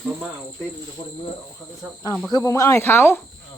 เขามาเอาเต้นจะคนเมื่อเอาข้างซ้ำอ้าวบ่คือบ่มือเอาให้เขาเอา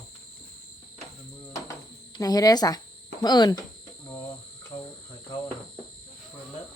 เมื่อไหนเฮ็ดได้ซะมื้ออื่น บอเขาใหายเขาน่ะเปิดแล้ว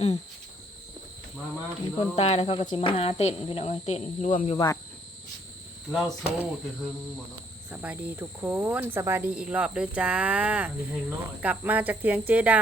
อืมมามามีพี่คนตายแล้วเขาก็สิมาหาเต้นพี่น้องเอ้ยเต้นรวมอยู่วัด เล่าโซ่แต่หึงหมดเนาะสบายดีทุกคนสบายดีอีกรอบเด้วยจ้า อันนี้แห้งน้อยกลับมาจากเทียงเจด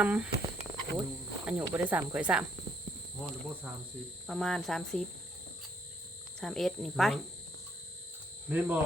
ำโอ้ยอายุบ่ได้สามเคยสามฮอดบ่สามสิบประมาณ30 31นี่ไปนี่บอ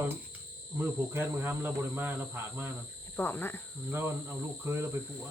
มือผูกแขนมือห้ำแล้วบริมาแล้วผากมากนะปลอมนะแล้วเอาลูกเคยเราไปปัว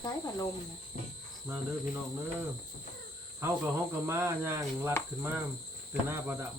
ใช้พัดลมนะมาเด้อพี่น้องเด้อเฮากับเฮากับมาย่างรัดขึ้นมาเป็นหน้าประดับ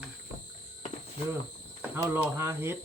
เด้อเฮารอหาเฮ็ด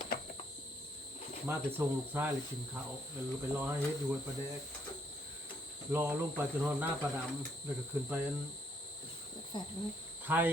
มาแต่ส่งลูกชายเลยกินข้าวแล้วไปรอหาเฮ็ดอยู่บนประแดกรอลงไปจนฮอดหน้าประดำแล้วก็ขึ้นไปอันแฟดเลย ไทย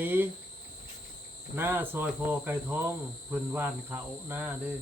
หน้าซอยพอไก่ท้องเพิ่นว่านเขาหน้าเด้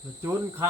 แล้วจนค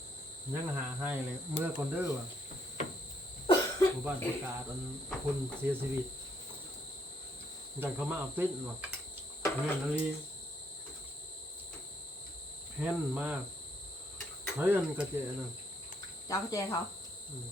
ำยังหาให้เลย เมื่อก่อนเด้อว่ะหมู่บ้านประกาศอันคนเสียชีวิตดังเขามาเอาติดว่ะเงี้ยนาลีแพ่นมากเฮ้ยอันกระเจนะจะเอาแจเขาอืม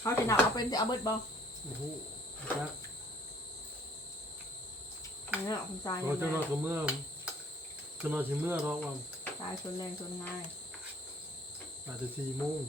เขาสิหนาเอาเป็นจะเอาเบิดบ่ โอ้โหจักนี่เนาะคุณตายพอเจ้าหน้าก็เมื่อเจ้าหน้าที่เมื่อร้องว่าตายส่วนแรงส่วนง่ายอาจจะสี่โมง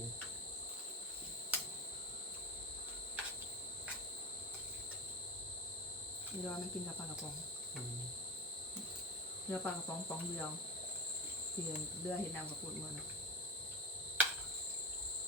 มีรอมันกินกับปลากระป๋องอืมเนื้อปลากระป๋องป๋องเดียวเพียงเลือเห็นน้ำกระปุกมัน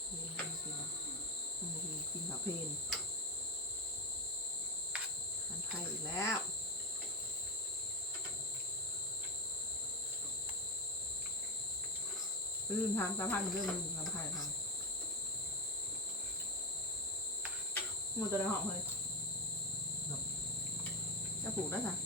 เห็นน้ำกินบางทีกินผักเพน ทันไทยอีกแล้วลืมทำตาพันเรื่องหนึงทำไทยทำงูตัวในห้องเลยจะปลูกได้สัก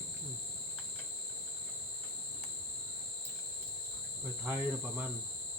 ไปไทยน่ะประมาณ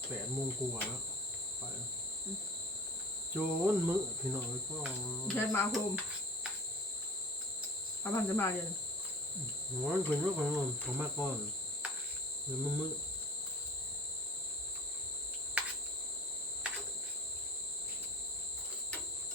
แปดโมงกว่าแล้วไปโจนมือพี่น้องก็เชิญมาคุม ทำพันจะมาเย็นหัวคนว่าคนมันผมมาก่อนเดี๋ยวมันมือ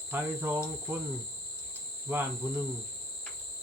ไทยสองคนว่านผู้หนึ่ง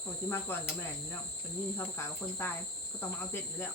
โอ้ที่มาก่อนกับแม่นี่แล้วตอนนี้เขาประกาศว่าคนตายก็ต้องมาเอาเสร็จอยู่แล้ว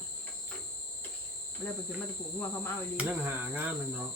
ไม่ได้ไปถึงมาตะปูหัวเขามาเอาอีหลียังหางานหนึ่งเนาะ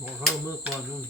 บอกเขาเมื่อก่อนนู่น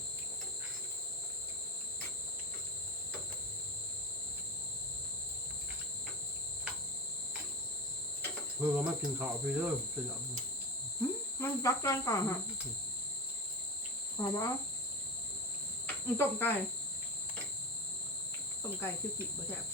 เพื่อว่ามากินข้าวไปเด้อเป็นหลังหึมันจักกันก่อนฮะขอบ่อืมต้มไก่ต้มไก่คิวกิบ่แซ่บ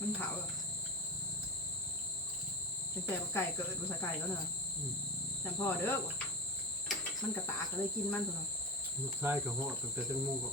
มันเผาเหรอเป็นแต่ไก่เกิดบนสไก่แล้วเนอะแต่พ่อเด้อว่ะมันกระตากก็เลยกินมันตัวเนาะลูกชายกับหอดตั้งแต่จังโมงก็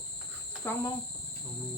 สองโมงเอามือ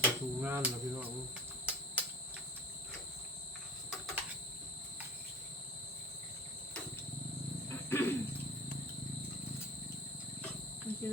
ไปสู่งานแล้วพี่น้อง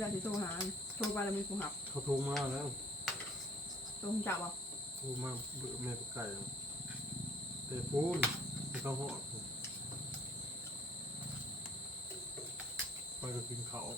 มันกินแล้วสิโทรหาโทรไปแล้วมีผู้หับเขาโทรมาแล้วโทรคุณจับบ่โทรมาเบื่อแม่กับไก่แล้วแต่ปูนให้เขาหอดไปก็กินเขาว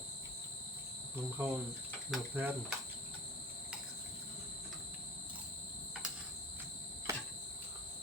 ลงเข้าเดือดแพทย์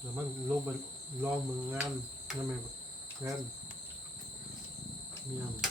แล้วมันลงไปลองมืองานนั่นแม่แพทย์เมียน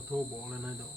เขาโทรบอกเลยนายดอก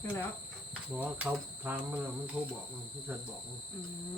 เจอแล้ว บอกว่าเขาถามมันแล้วมันโทรบอกมันพี่ชัดบอกมันอืม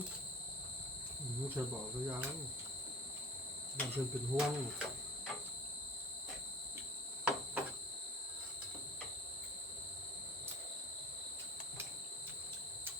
พี่ชัดบอกก็ยังมันเป็นเป็นห่วง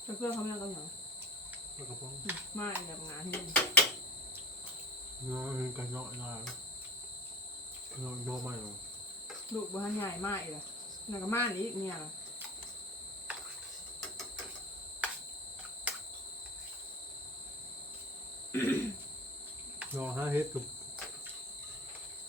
เจอเพื่อนเขาไม่เอากันเหรอแล้วก็บอกอืมไม่แบบงานที่นี่งอเห็นกันเนาะนานเนาะยอมไม่หรอก ลูกบ้านใหญ่มากเลยแล้วก็ม่านอีกเนี่ยรอหาเฮ็ดกับ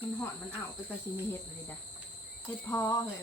มันหอนมันเอาไปกระชิมีเห็ดเลยจ้ะเห็ดพอเลย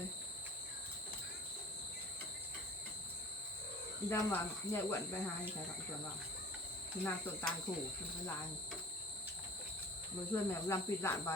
อีดำว่าเนี่ยอ้วนไปหาใส่ฝังส่วนว่าที่นางส่วนตาลขู่มันเป็นลายมาช่วยแม่ลำปิดร้านไป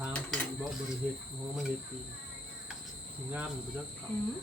สามปีบ่บริเฮ็ดหัวมาเฮ็ดปีสิงามอยู่บ่จักเขาอืม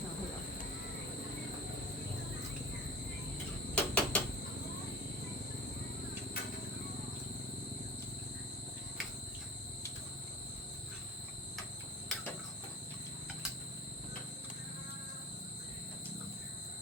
เอาเถอะ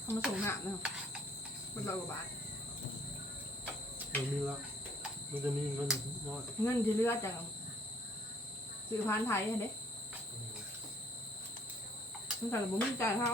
เอามาส่งหนามนาะครันร้อยกว่าบาทมันมีละ มันจะมีเงินน้อยเงินที่เหลือจากซื้อพานไทยเห็นเด้มันสั่งบุ้มจ่ายเขา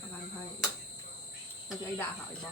ประกันไทยเราจะไอ้ด่าเขาอีกบ่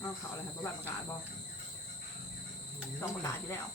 เอาเขาอะไรครับประกาศประกาศบ่ต้องประกาศอยู่แล้ว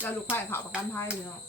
จะลูกไผ่เขาประกันไทยเนาะ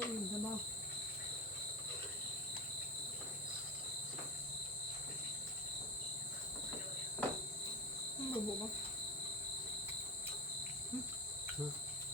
บุญใช่บ่บุบุบ่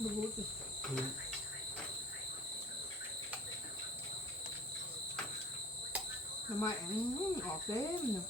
บุบุสิอืมทำไมอืมออกเต็มเนาะ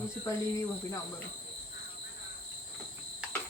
มีสิไปรีวิวของพี่น้องเบิ่ง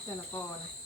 แต่ละกอนน้อยเปิดดังๆแค่น่ะ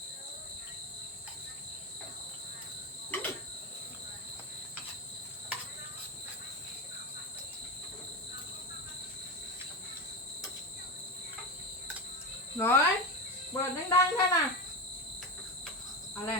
อะไร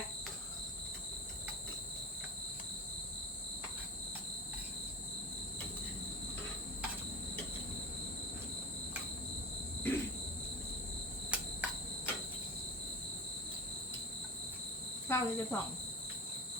เช้านี้จะสอง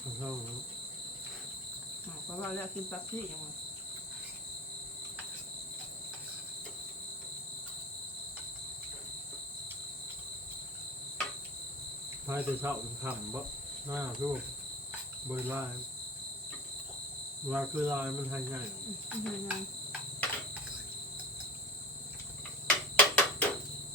เอาเข้าแล้ว อ๋อเพราะว่าเลือกกินแป๊บซี่ยังไงพายแต่เช้าถึงค่ำบ่หน้าคือว่าบ่ได้ลายลายคือลายมันให้ง่ายอืมยังไง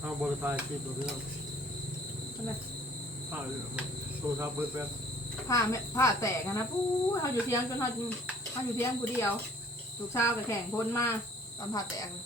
เอาบริษัทคิดบ่เรื่องทำไมผ้าเหลืองมันโทรศัพท์เบิดแป๊บผ้าแม่ผ้าแตกอะนะปู้เขาอยู่เที่ยงจนเขาเขาอยู่เที่ยงผู้เดียว ลูกสาวกับแข่งพ้นมาตอนผ้าแตกเลย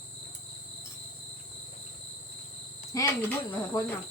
แห้งอยู่พุ่นมาพ้นยัง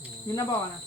อืมอยินนะบอกนะ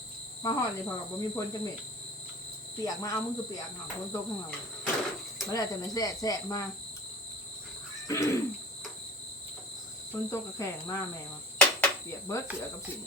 มาหอดเลยพอกับบ่มีพ้นจังเม็ดเปียกมาเอามึงคือเปียกหอพ้นตกข้างเรามาแล้วจะไม่แสะแสะมาพ้นตกกับแข่งมาแม่มาเปียกเบิดเสือกับสิน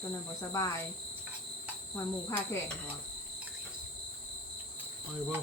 จนนั้นบ่สบายวันหมูค่าแข่งเหรอไปบ่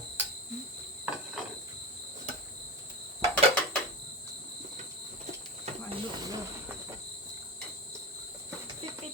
วันหลุดเลย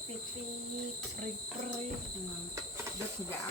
ปีดปีดปิดปิดปริปริอืมเด็กขยะ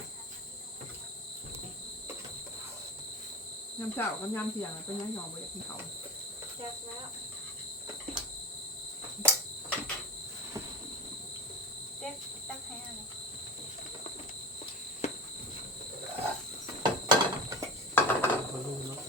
ยำเจ้ากับยำเสียงเป็นยังยอมไปกินเขา จักแล้วเด็กตักให้อะไร พอลุงเนาะ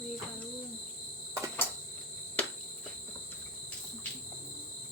วีพาลุง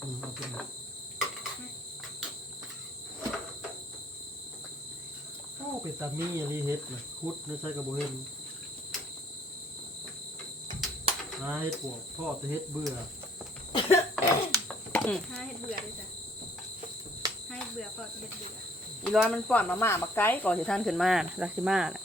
อืมเอาเป็น โอ้เป็นตามีอะไรเฮ็ดนะคุดนี่ใช้กับบ่เห็นนาเฮ็ดปวกพ่อจะเฮ็ดเบื่อให้เห็ดเบื่อด้วยจ้ะให้เเบื่อก็เด็ดเบื่ออีร้อยมันป้อนมาม่าบักไก่ก่อนสิท่านขึ้นมานะรักสิมาน่ะ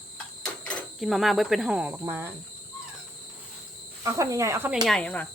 กินมาม่าเบิดเป็นห่อบักมาเอาคำใหญ่ๆเอาคำใหญ่ๆเอามา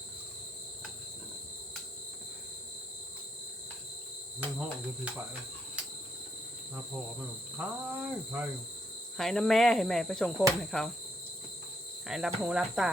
มันห้องกูผีไป มาพอมันคายคายใหายน้ำแม่ให้แม่ไปส่งโคมให้เขาใหายรับหูรับตา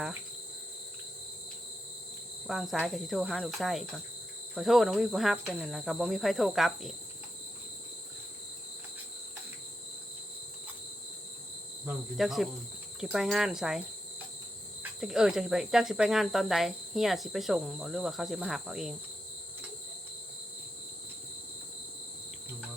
วางสายกับที่โทรหาลูกชายอีกก่อน ขอโทษน้องวิผู้ฮับกันนั่นแหละกับบ่มีไผโทรกลับอีกนั่งกินจักสิข้าวสิไปงานไสจักเออจักสิไปจักสิไปงานตอนใดเฮียสิไปส่งบอกหรือว่าเขาสิมาหับเอาเอง อยู่ว่า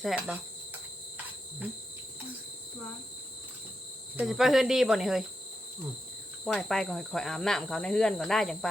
แซ่บบ่ร้อนจะสิไปเฮือนดีบ่นี่เฮ้ยอืม ว่ายไปก่อนคอยอาบน้ำเขาในเฮือนก่อนได้จังไป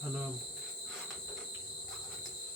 อันนั้น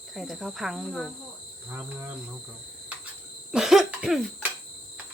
ใครแต่เขาพังอยู่ร้อนโหดทำงานเขาก็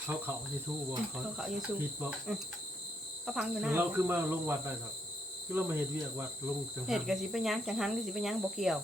เขาเขาที่ทู่บ่เขาเขาเขาเยซูผิดบ่เขาพังอยู่หแล้น้าวเราขึ้นมาลงวัดได้ครับคือเรามาเห็ดเวียกวัดลงจังหเห็ดวัดกับสิไปหยังจังหันกับสิไปหยังบ่เกี่ยว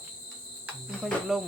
มันก็อยากลง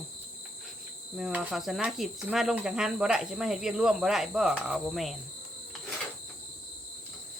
แม่ว่าเขาสนาขิดสิมาลงจังหันบ่ได้สิมาเฮ็ดเวียกร่วมบ่ได้บ่เอาบ่แม่น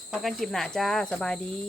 พอกันจิบหน้าจ้าสบายดี